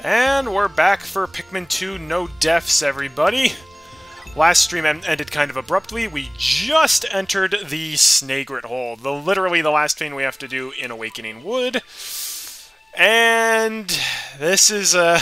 And we're back for Pikmin 2 No Deaths, everybody. Last stream ended kind of abruptly. We just entered the Snagret Hole, the literally the last thing we have to do in Awakening Wood. And this is a uh,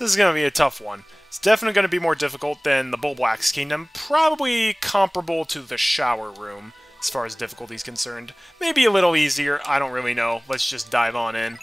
this is going to be a tough one. It's definitely going to be more difficult than the Bulblax Kingdom, probably comparable to the Shower Room as far as difficulty is concerned. Maybe a little easier, I don't really know. Let's just dive on in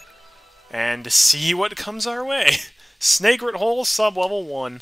and see what comes our way. Snagret Hole, sub-level 1.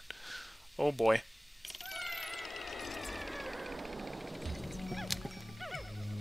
Oh boy.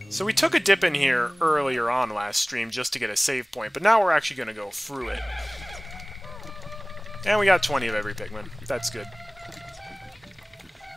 So we took a dip in here earlier on last stream just to get a save point, but now we're actually going to go through it. And we got 20 of every Pikmin. That's good.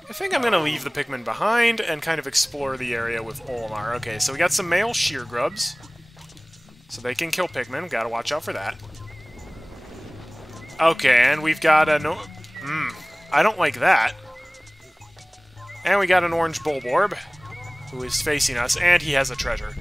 I think I'm going to leave the Pikmin behind and kind of explore the area with Olimar. Okay, so we got some male Sheargrubs. So they can kill Pikmin. Gotta watch out for that. Okay, and we've got a no... Hmm, I don't like that. And we got an orange Bulborb, who is facing us, and he has a treasure.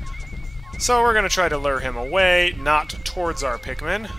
So we're to try to lure him away, not towards our Pikmin.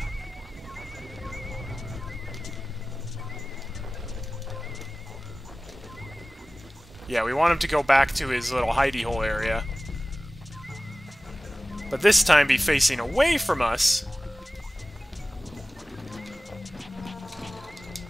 Yeah, we want him to go back to his little hidey hole area but this time be facing away from us.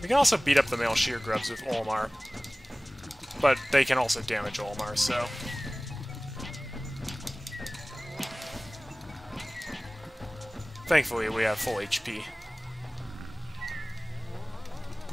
We can also beat up the male Sheargrubs with Olimar, but they can also damage Olimar, so... Thankfully, we have full HP.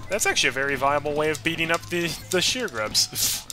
That's actually a very viable way of beating up the, the Sheargrubs.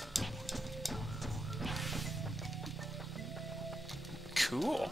cool.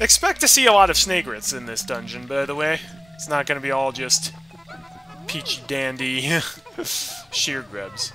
Expect to see a lot of Snagrets in this dungeon, by the way. It's not going to be all just peachy dandy Sheargrubs.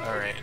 Alright.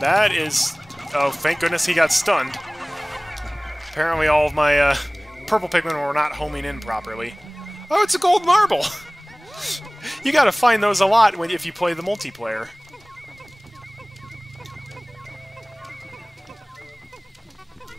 That is... Oh, thank goodness he got stunned. Apparently all of my uh, purple Pikmin were not homing in properly. Oh, it's a gold marble! you gotta find those a lot when if you play the multiplayer.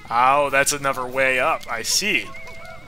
Oh, that's another way up. I see.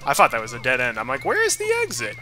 I thought that was a dead end. I'm like, where is the exit?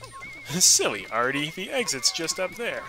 Silly, Arty. The exit's just up there.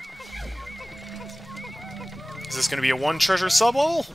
Is this going to be a one treasure sublevel?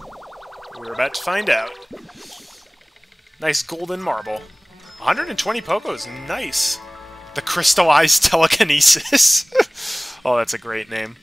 We're about to find out. Nice golden marble. 120 Pokos, nice. The Crystallized Telekinesis. oh, that's a great name.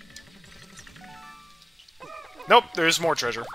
Nope, there's more treasure.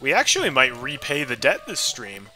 We actually might repay the debt this stream.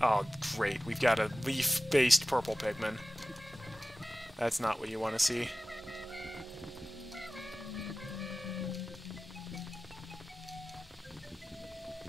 Oh, great. We've got a leaf-based purple Pikmin. That's not what you want to see.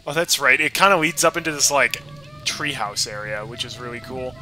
Oh, that's right. It kind of leads up into this, like, treehouse area, which is really cool.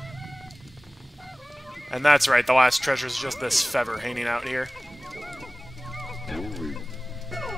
And that's right, the last treasure is just this feather hanging out here.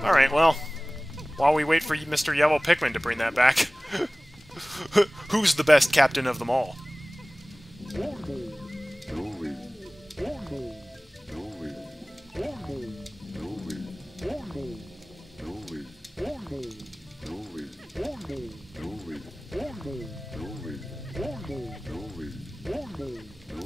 Alright, well, while we wait for Mr. Yellow Pikmin to bring that back, who's the best captain of them all?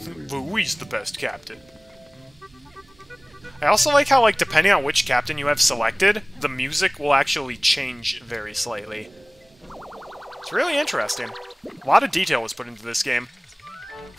Louie's the best captain. I also like how, like, depending on which captain you have selected, the music will actually change very slightly. It's really interesting. A lot of detail was put into this game.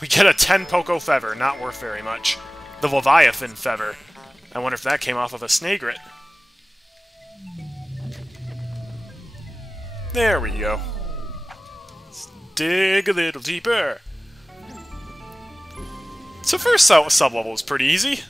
We get a 10 Poko Feather, not worth very much. The Leviathan Feather. I wonder if that came off of a Snagret. There we go. Let's dig a little deeper. So first sub-level was pretty easy.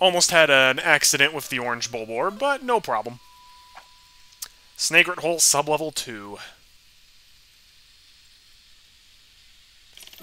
Almost had an accident with the orange Bulborb, but no problem. Snagret Hole sub-level 2.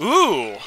Ooh!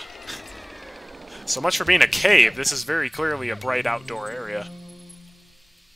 So much for being a cave. This is very clearly a bright outdoor area.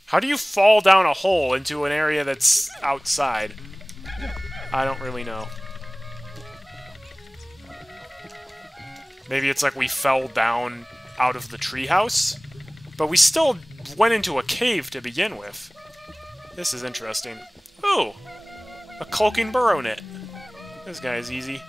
How do you fall down a hole into an area that's outside? I don't really know. Maybe it's like we fell down out of the treehouse, but we still went into a cave to begin with. This is interesting. Ooh! A Culking Burrow-nit. This guy is easy.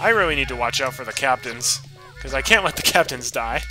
I really need to watch out for the captains, because I can't let the captains die.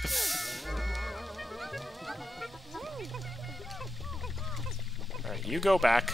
Alright, you go back.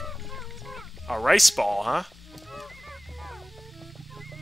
A rice ball, huh?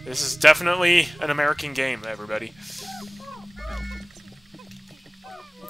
This is definitely an American game, everybody.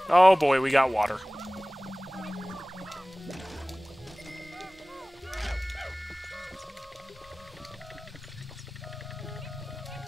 Oh boy, we got water.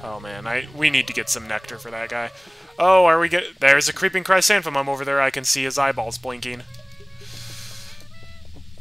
Oh man, I we need to get some nectar for that guy. Oh, are we get? There's a creeping chrysanthemum over there. I can see his eyeballs blinking.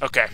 Okay.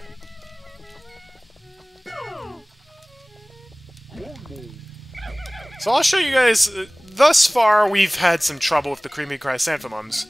So I'll show you guys. Uh, thus far, we've had some trouble with the creeping chrysanthemums.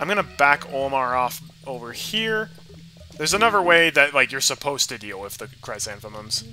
I'm gonna back Olimar off over here. There's another way that like you're supposed to deal with the chrysanthemums.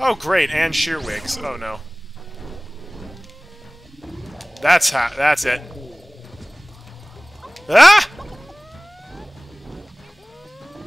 Oh, great, and shearwigs. Oh, no. That's ha that's it. Ah!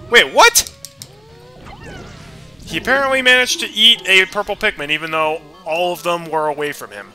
Wait, what? He apparently managed to eat a purple Pikmin, even though all of them were away from him.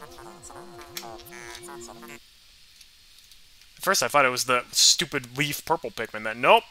At first I thought it was the stupid leaf purple Pikmin that... Nope,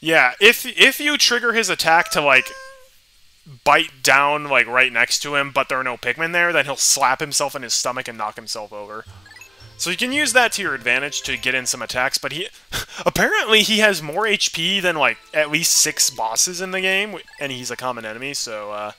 yeah, if if you trigger his attack to like bite down like right next to him, but there are no Pikmin there, then he'll slap himself in his stomach and knock himself over. So you can use that to your advantage to get in some attacks, but he apparently he has more HP than like at least six bosses in the game, and he's a common enemy, so uh,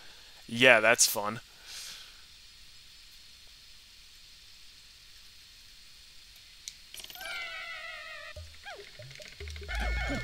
yeah, that's fun.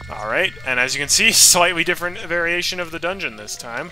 Alright, and as you can see, slightly different variation of the dungeon this time.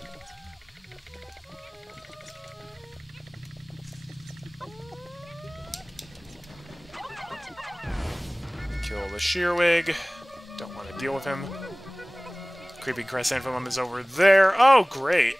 The Shearwig. Don't want to deal with him. Creepy Chrysanthemum is over there. Oh, great.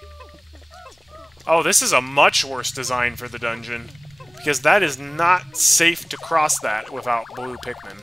Oh, this is a much worse design for the dungeon. Because that is not safe to cross that without blue Pikmin.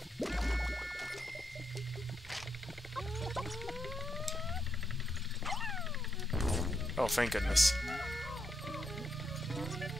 Oh, thank goodness.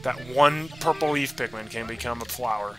That one purple leaf Pikmin can become a flower.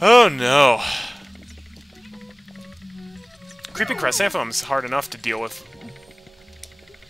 Oh no. Creeping Chrysanthemum's hard enough to deal with.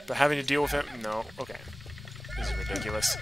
But having to deal with him? No. Okay. This is ridiculous.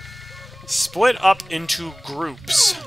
Split up into groups.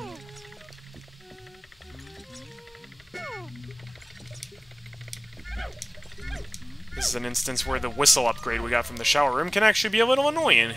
This is an instance where the whistle upgrade we got from the shower room can actually be a little annoying.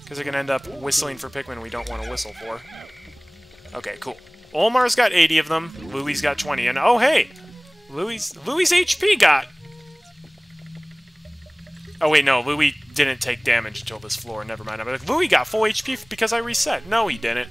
Because it can end up whistling for Pikmin we don't want to whistle for. Okay, cool. Olimar's got 80 of them, Louie's got 20, and oh hey! Louie's, Louie's HP got... Oh wait, no, Louie didn't take damage until this floor, never mind. I'm like, Louie got full HP because I reset. No, he didn't.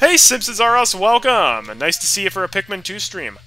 Hey, Simpsons R Us, welcome! Nice to see you for a Pikmin 2 stream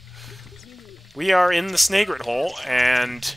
we are in the Snagret Hole, and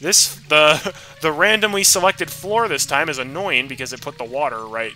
this the the randomly selected floor this time is annoying because it put the water right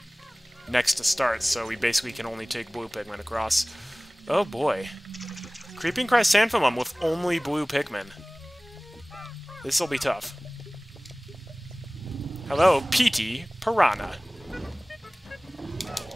next to start, so we basically can only take blue Pikmin across. Oh boy. Creeping Chrysanthemum with only blue Pikmin. This'll be tough. Hello, PT Piranha.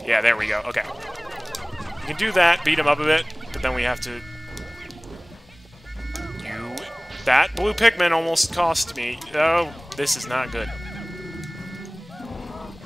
Yeah, there we go. Okay. We can do that, beat him up a bit, but then we have to You... that blue Pikmin almost cost me. Oh, this is not good.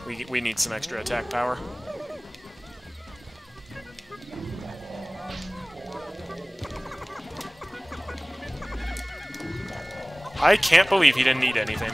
We, we need some extra attack power. I can't believe he didn't need anything.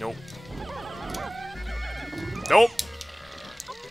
Nope. Nope!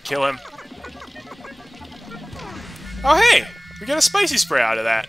Kill him. Oh, hey! We get a spicy spray out of that.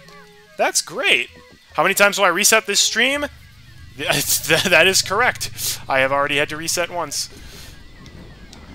That's great. How many times will I reset this stream? that is correct. I have already had to reset once.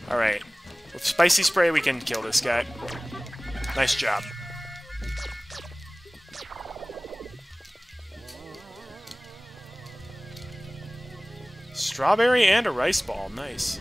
Alright. With spicy spray, we can kill this guy. Nice job. Strawberry and a rice ball. Nice.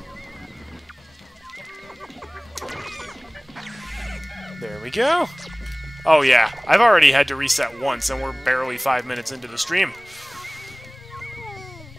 There we go. Oh yeah, I've already had to reset once, and we're barely five minutes into the stream.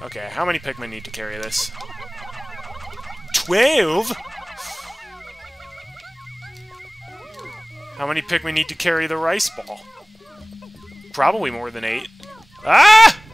Okay, how many Pikmin need to carry this? Twelve? How many Pikmin need to carry the rice ball? Probably more than eight. Ah!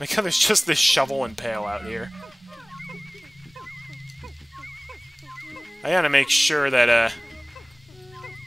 My god, there's just this shovel and pail out here. I gotta make sure that, uh,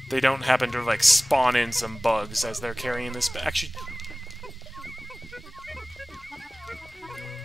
they don't happen to, like, spawn in some bugs as they're carrying this... Actually...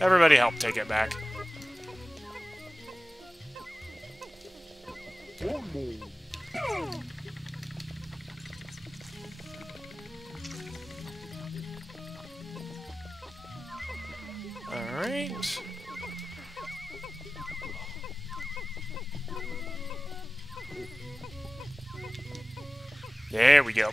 Everybody help take it back.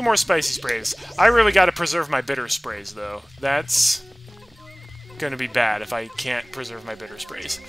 Two more spicy sprays. I really gotta preserve my bitter sprays, though. That's gonna be bad if I can't preserve my bitter sprays.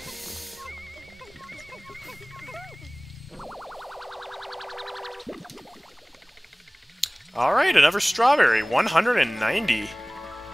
Alright, another strawberry. 190.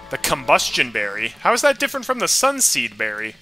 The combustion berry. How is that different from the sunseed berry?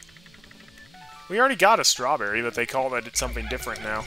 We already got a strawberry, but they call it something different now.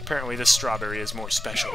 Apparently this strawberry is more special.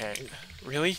Okay, really?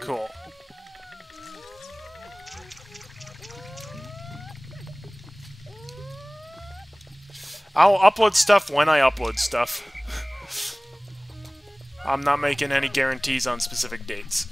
Cool. I'll upload stuff when I upload stuff. I'm not making any guarantees on specific dates.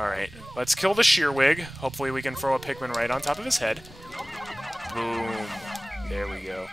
Alright, let's kill the Shearwig. Hopefully we can throw a Pikmin right on top of his head. Boom. There we go.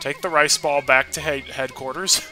Take the rice ball back to he headquarters.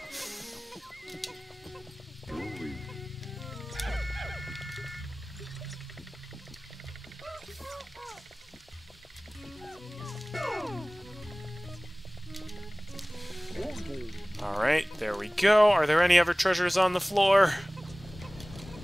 Go. Are there any other treasures on the floor?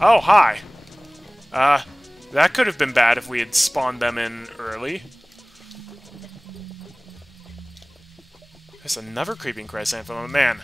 Oh, hi. Uh, that could have been bad if we had spawned them in early. There's another creeping chrysanthemum. Man.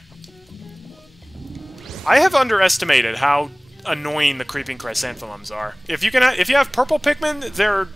I have underestimated how annoying the creeping chrysanthemums are. If you can, if you have purple Pikmin, they're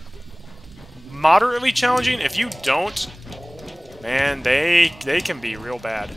moderately challenging. If you don't, man, they they can be real bad.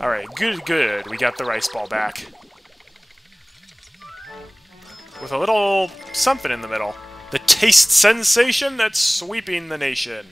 Alright, good, good. We got the rice ball back. With a little something in the middle. The taste sensation that's sweeping the nation.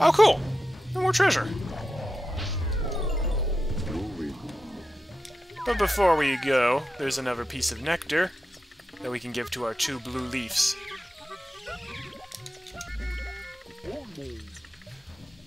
Oh, cool. No more treasure. But before we go, there's another piece of nectar that we can give to our two blue leaves.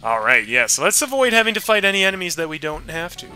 Alright, yeah, so let's avoid having to fight any enemies that we don't have to.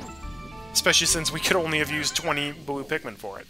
Especially since we could only have used 20 blue Pikmin for it.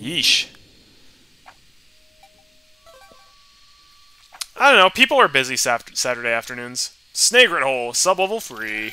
Yeesh. I don't know, people are busy Saturday afternoons. Snagret Hole, sub-level free.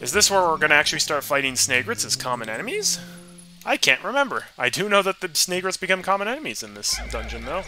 Is this where we're going to actually start fighting Snagrets as common enemies? I can't remember. I do know that the Snagrets become common enemies in this dungeon, though.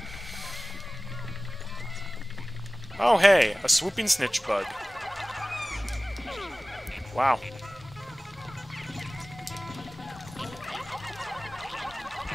Oh, hey, a swooping snitch bug. Wow.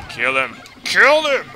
Kill him! Kill him!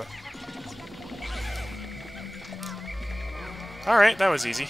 Alright, that was easy.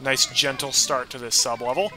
Nice, gentle start to this sub-level.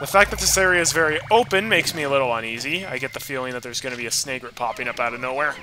The fact that this area is very open makes me a little uneasy. I get the feeling that there's going to be a snagret popping up out of nowhere.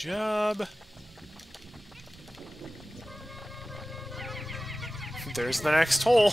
Job. There's the next hole.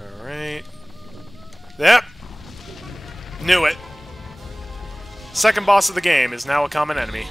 Alright. Yep. Knew it. Second boss of the game is now a common enemy.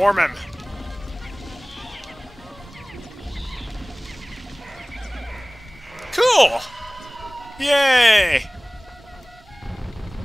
Swarm him. Cool! Yay!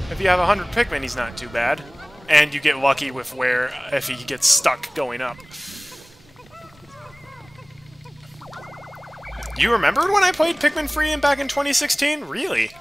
If you have 100 Pikmin, he's not too bad. And you get lucky with where, if he gets stuck going up. You remembered when I played Pikmin 3 in back in 2016? Really?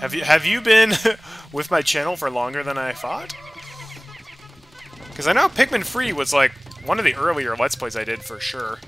Have you have you been with my channel for longer than I thought? Because I know Pikmin 3 was like one of the earlier Let's Plays I did for sure.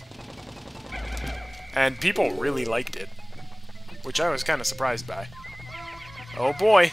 And people really liked it. Which I was kind of surprised by. Oh boy!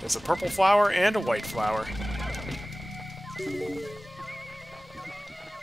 There's a purple flower and a white flower.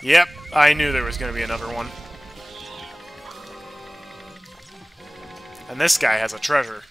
Yep, I knew there was going to be another one. And this guy has a treasure.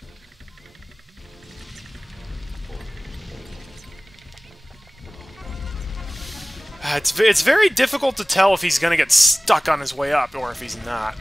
Uh, it's, it's very difficult to tell if he's going to get stuck on his way up or if he's not.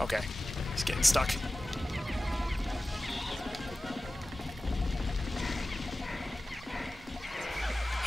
Okay, he's getting stuck.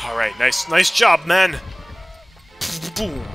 Alright, nice nice job, men! Boom!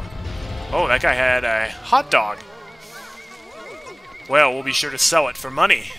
Oh, that guy had a hot dog. Well, we'll be sure to sell it for money.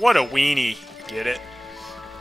What a weenie. Get it?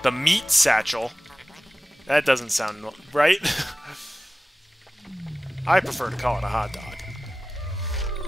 The meat satchel. That doesn't sound right. I prefer to call it a hot dog.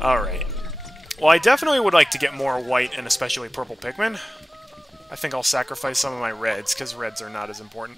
Alright. Well, I definitely would like to get more white and especially purple Pikmin. I think I'll sacrifice some of my reds, because reds are not as important.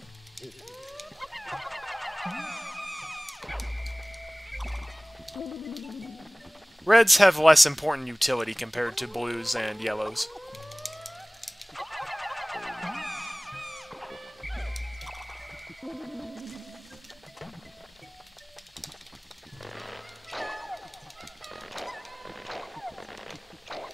Reds have less important utility compared to blues and yellows.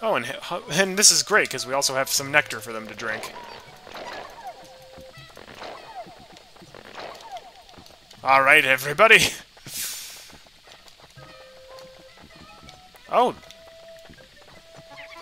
Oh, and, and this is great, because we also have some nectar for them to drink. Alright, everybody! Oh!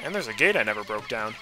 And there's a gate I never broke down.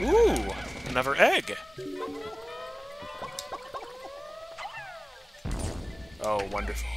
Ooh! Another egg! Oh, wonderful.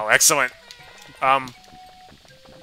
Oh, excellent. Um,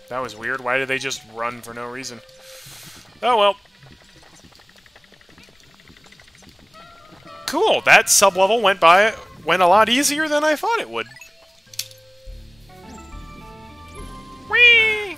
that was weird. Why did they just run for no reason? Oh, well. Cool. That sub-level went by went a lot easier than I thought it would. Whee!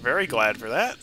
Very glad for that.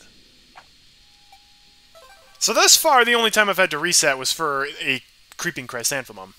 So thus far, the only time I've had to reset was for a Creeping Chrysanthemum.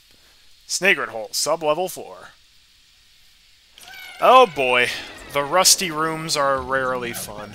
Snagret Hole, sub-level 4. Oh boy, the rusty rooms are rarely fun.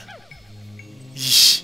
Yeesh.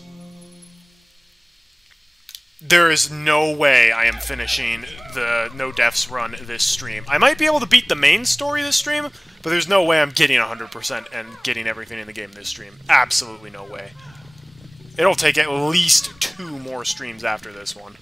There is no way I am finishing the No Deaths run this stream. I might be able to beat the main story this stream, but there's no way I'm getting 100% and getting everything in the game this stream. Absolutely no way. It'll take at least two more streams after this one.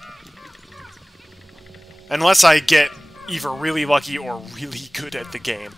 Unless I get either really lucky or really good at the game.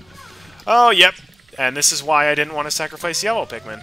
Oh, yep. And this is why I didn't want to sacrifice yellow Pikmin.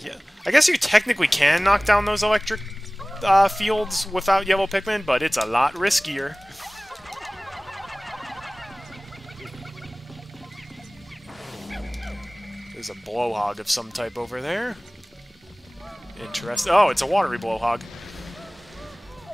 Yeah. I guess you technically can knock down those electric uh, fields without yellow Pikmin, but it's a lot riskier. There's a blowhog of some type over there. Interesting. Oh, it's a watery blowhog.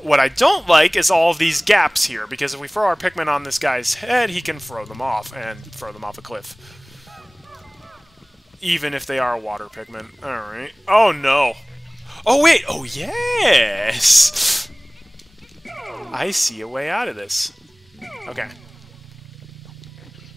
What I don't like is all these gaps here, because if we throw our Pikmin on this guy's head, he can throw them off, and throw them off a cliff. Even if they are water Pikmin. Alright. Oh, no. Oh, wait! Oh, yes! I see a way out of this. Okay.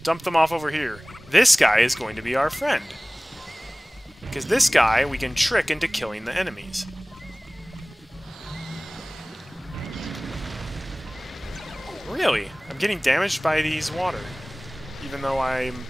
Dump them off over here. This guy is going to be our friend. Because this guy we can trick into killing the enemies. Really? I'm getting damaged by these water. Even though I'm...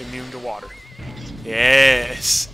immune to water. Yes!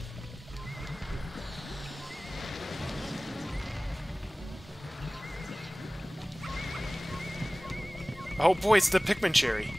Oh boy, it's the Pikmin Cherry.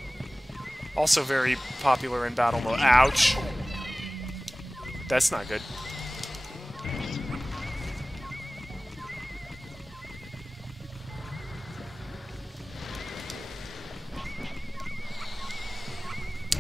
Also very popular in battle mode. Ouch! That's not good.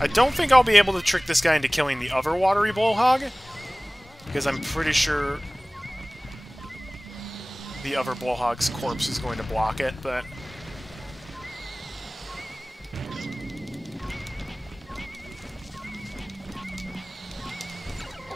I don't think I'll be able to trick this guy into killing the other watery blowhog, because I'm pretty sure the other blowhog's corpse is going to block it, but...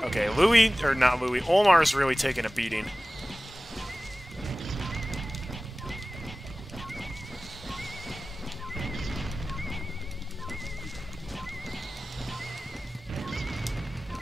Okay, Louis, or not Louis, Olimar's really taking a beating.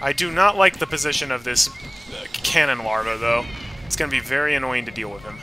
I do not like the position of this uh, cannon larva, though. It's going to be very annoying to deal with him.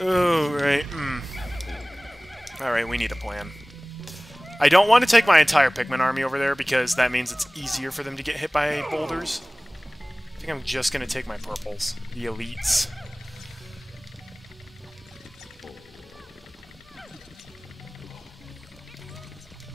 Oh, right. Mm. Alright, we need a plan. I don't want to take my entire Pikmin army over there because that means it's easier for them to get hit by boulders. I think I'm just going to take my purples, the elites.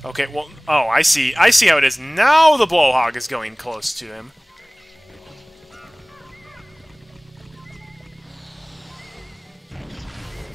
Okay, well, oh, I see. I see how it is. Now the Blowhog is going close to him.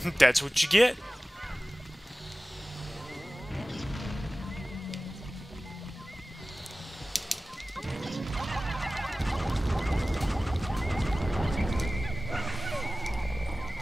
That's what you get.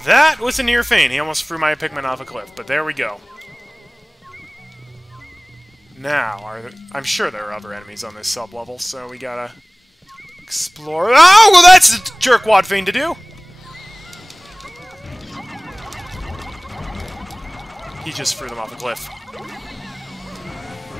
That was a near feint. He almost threw my Pikmin off a cliff, but there we go. Now, are there, I'm sure there are other enemies on this sub-level, so we gotta explore... Oh, well that's a jerkwad thing to do! He just threw them off a cliff.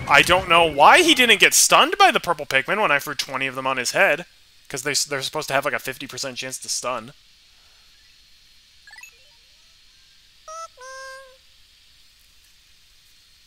I don't know why he didn't get stunned by the purple Pikmin when I threw 20 of them on his head. Because they, they're supposed to have like a 50% chance to stun.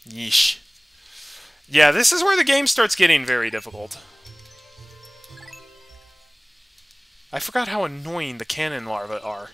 Yeesh. Yeah, this is where the game starts getting very difficult. I forgot how annoying the cannon larvae are.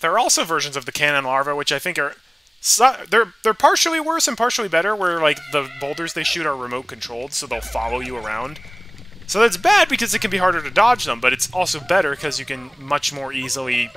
There are also versions of the cannon larvae, which I think are they're they're partially worse and partially better where like the boulders they shoot are remote controlled so they'll follow you around. So that's bad because it can be harder to dodge them, but it's also better because you can much more easily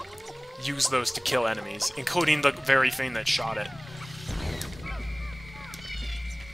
use those to kill enemies, including the very thing that shot it.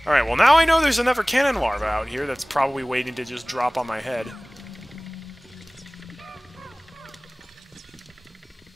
Alright, well now I know there's another cannon larva out here that's probably waiting to just drop on my head.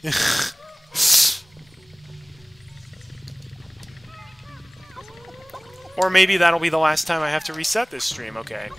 or maybe that'll be the last time I have to reset this stream, okay.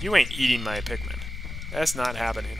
You ain't eating my Pikmin. That's not happening.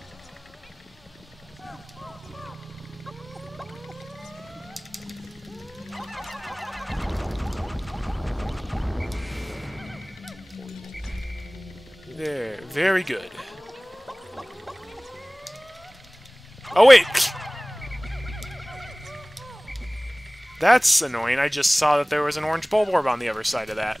That's annoying. I just saw that there was an orange Bulborb on the other side of that.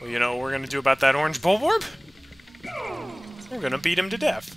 well, you know what we're to do about that orange Bulborb? We're to beat him to death.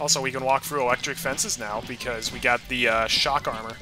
Also, we can walk through electric fences now because we got the uh, shock armor.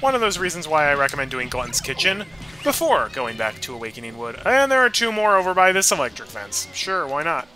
One of those reasons why I recommend doing Glutton's Kitchen before going back to Awakening Wood. And there are two more over by this electric fence. Sure, why not?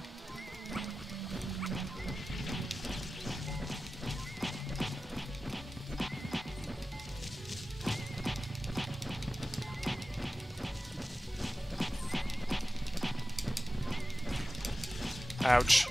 Ouch.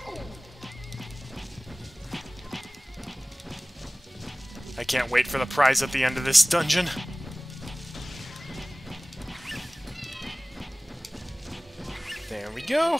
I can't wait for the prize at the end of this dungeon. There we go.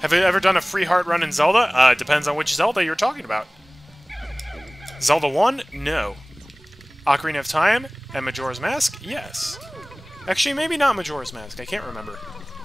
Have you ever done a free heart run in Zelda? Uh, depends on which Zelda you're talking about. Zelda 1? No. Ocarina of Time and Majora's Mask? Yes. Actually, maybe not Majora's Mask. I can't remember.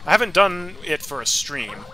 I haven't done it for a stream.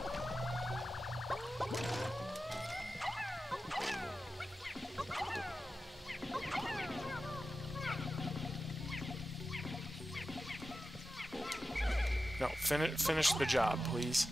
Fin finish the job, please.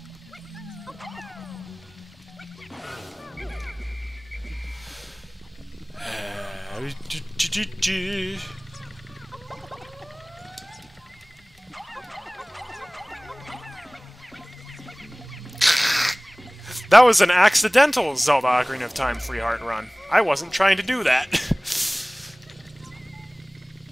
That was an accidental Zelda Ocarina of Time free heart run. I wasn't trying to do that.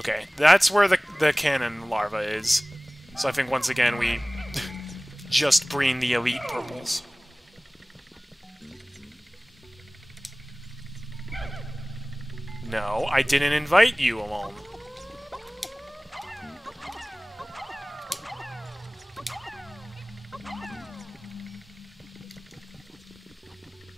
okay, that's where the, the cannon larva is. So I think once again we just bring the elite purples. No, I didn't invite you alone.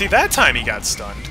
See, that time he got stunned.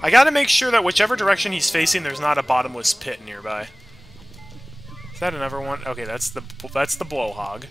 I gotta make sure that whichever direction he's facing, there's not a bottomless pit nearby. Is that another one? Okay, that's the that's the blowhog.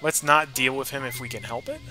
Let's not deal with him if we can help it.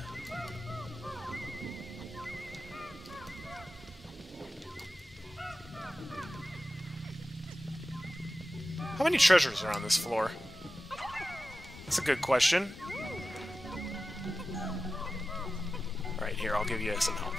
How many treasures are on this floor? That's a good question. Alright, here, I'll give you some help.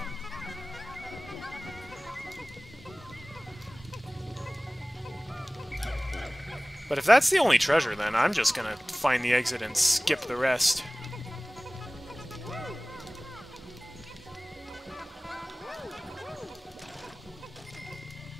But if that's the only treasure, then I'm just gonna find the exit and skip the rest.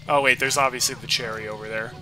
Oh wait, there's obviously the cherry over there.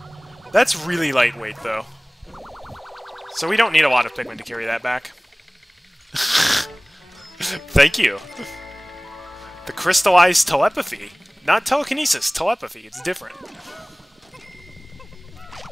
That's really lightweight, though. So we don't need a lot of Pikmin to carry that back. Thank you. The crystallized telepathy. Not telekinesis, telepathy. It's different.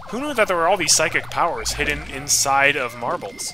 Who knew that there were all these psychic powers hidden inside of marbles?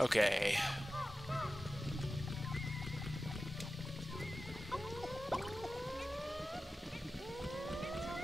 Okay.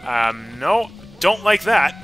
Um, no. Don't like that.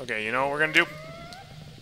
Okay, you know what we're gonna do?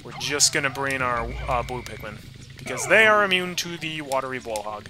We're just gonna bring our uh, blue Pikmin. Because they are immune to the watery blowhog.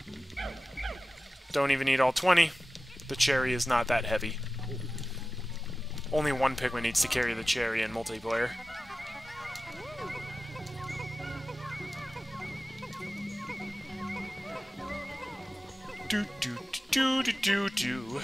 Don't even need all 20. The cherry is not that heavy. Only one Pikmin needs to carry the cherry in multiplayer. Do do do do do do.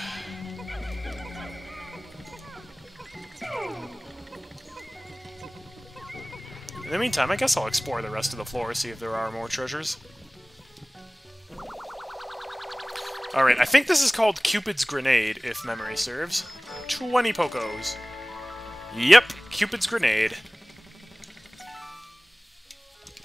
The meantime, I guess I'll explore the rest of the floor, see if there are more treasures. Alright, I think this is called Cupid's Grenade, if memory serves. 20 Pokos. Yep, Cupid's Grenade.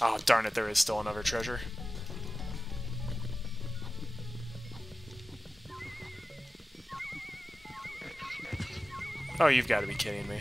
Oh, darn it, there is still another treasure. Oh, you've got to be kidding me.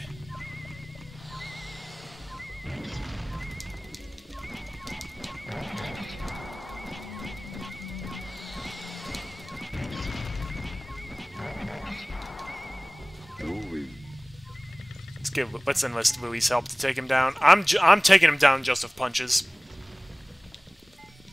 Let's give. Let's enlist Louie's help to take him down. I'm I'm taking him down just with punches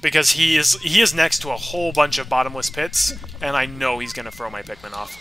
because he is he is next to a whole bunch of bottomless pits, and I know he's gonna throw my Pikmin off.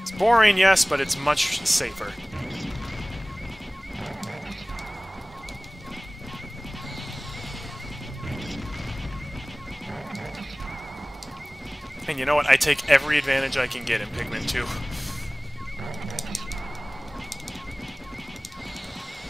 It's boring, yes, but it's much safer. And you know what? I take every advantage I can get in Pikmin 2.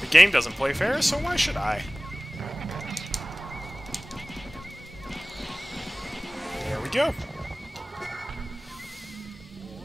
The game doesn't play fair, so why should I? There we go.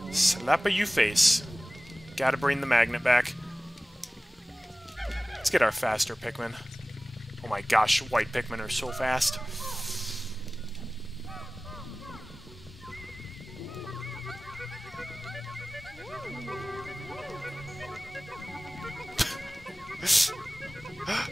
Slap a you face. Gotta bring the magnet back. Let's get our faster Pikmin. Oh my gosh, white Pikmin are so fast.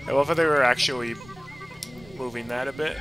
I love how they were actually moving that a bit.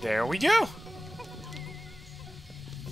There we go!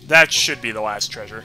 That should be the last treasure.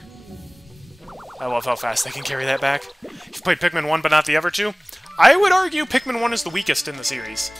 I love how fast they can carry that back. You've played Pikmin 1 but not the other two? I would argue Pikmin 1 is the weakest in the series.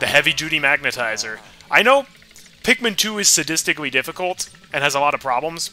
The heavy-duty magnetizer. I know Pikmin 2 is sadistically difficult and has a lot of problems,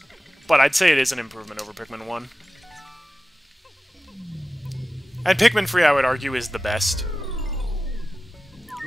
but I'd say it is an improvement over Pikmin 1. And Pikmin 3, I would argue, is the best.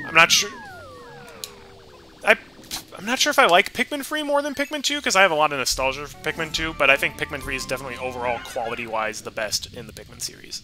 I'm not sure... I, I'm not sure if I like Pikmin 3 more than Pikmin 2, because I have a lot of nostalgia for Pikmin 2, but I think Pikmin 3 is definitely overall, quality-wise, the best in the Pikmin series.